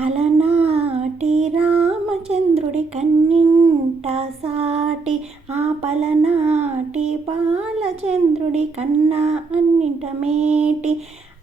అలనాటి రామచంద్రుడి కన్నింట సాటి ఆ పలనాటి బాలచంద్రుడి కన్నా అన్నింట మేటి.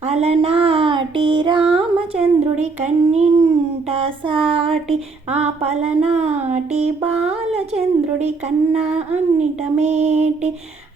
అలనాటి రామచంద్రుడి కన్నింట సాటి ఆ పలనాటి బాలచంద్రుడి కన్నా అన్నిట మేటి.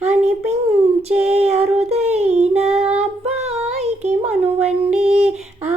అనిపించే అరుదైన అబ్బాయికి మనువండి ఆ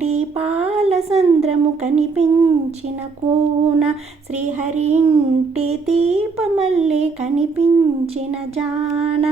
తెలుగింటి పాలసంద్రము కనిపించిన కూన శ్రీహరింటి దీపమల్లే కనిపించిన జాన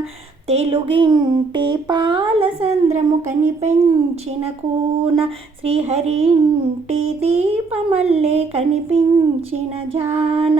తెలుగింటి పాలసంద్రము కనిపించిన కూన శ్రీహరింటి దీపమల్లే కనిపించిన జాన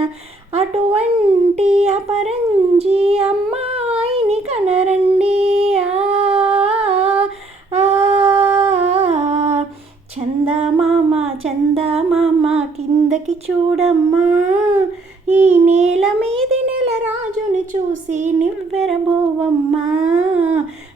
అటువంటి అపరంజి అమ్మ చందమామ కిందకి చూడమ్మా. ఈ నేల మీది నెల రాజుని చూసి నివ్వెరబోవమ్మా.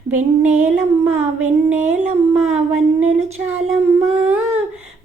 వెన్నెలమ్మ వెన్నెలమ్మ వన్నెలు చాలమ్మా.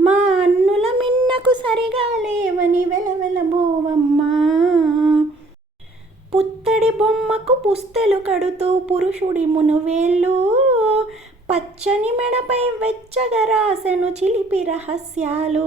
మా అన్నుల మిన్నకు సరిగా లేవని వెలవెలబోవమ్మా పుత్తడి బొమ్మకు పుస్తెలు కడుతూ పురుషుడి మునువేళ్ళు. పచ్చని మెడపై వెచ్చగా రాసెను చిలిపి రహస్యాలు.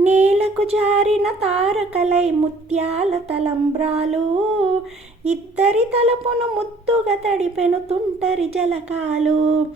నేలకు జారిన తారకలై ముత్యాల తలంబ్రాలు. ఇద్దరి తలపును ముత్తుగా తడిపెను తుంటరి జలకాలు.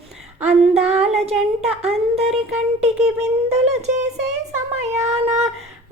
అందాల జంట అందరి కంటికి విందులు చేసే సమయాన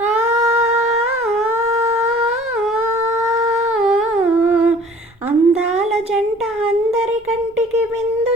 ఆ అందాల జంట అందరి కంటికి విందు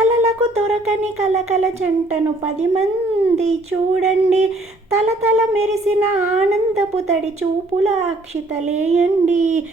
కలలకు దొరకని కలకల జంటను పది మంది చూడండి. తల తల మెరిసిన ఆనందపు తడి చూపుల అక్షితలేయండి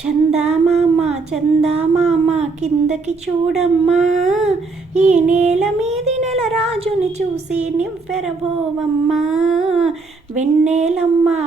చందామామ చందామామ కిందకి చూడమ్మా. ఈ నేల మీది నెల రాజుని చూసి నివ్వెరబోవమ్మా. వెన్నెలమ్మ వెన్నెలమ్మ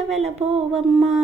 వెలవెలబోవమ్మా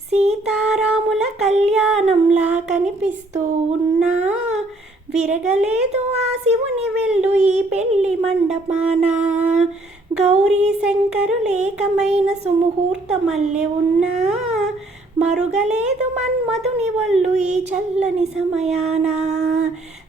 సీతారాముల కళ్యాణంలా కనిపిస్తూ ఉన్నా విరగలేదు ఆ శివుని వెళ్ళు ఈ పెళ్ళి మండపాన. గౌరీ శంకరు లేకమైన సుముహూర్తమల్లె ఉన్నా మరుగలేదు మన్మధుని ఒళ్ళు ఈ చల్లని సమయాన.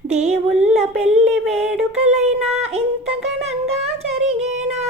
దేవుళ్ళ పెళ్ళి వేడుకలైనా ఇంత ఘనంగా జరిగేనా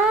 ఆ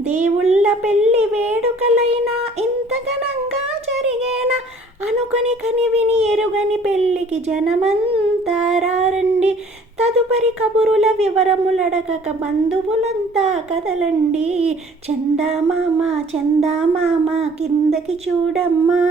దేవుళ్ళ పెళ్ళి వేడుకలైనా ఇంత ఘనంగా జరిగేనా? అనుకొని కని విని ఎరుగని పెళ్ళికి జనమంతా రారండి. తదుపరి కబురుల వివరములడగక బంధువులంతా కదలండి. చందామామ చందామామ కిందకి చూడమ్మా.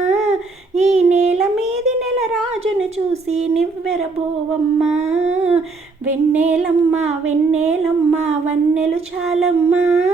ఈ నేల మీది నెల రాజును చూసి నివ్వెరబోవమ్మా. వెన్నెలమ్మ వెన్నెలమ్మ వన్నెలు చాలమ్మా.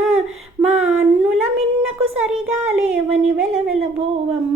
సరిగా లేవని వెలవెలబోవమ్మా.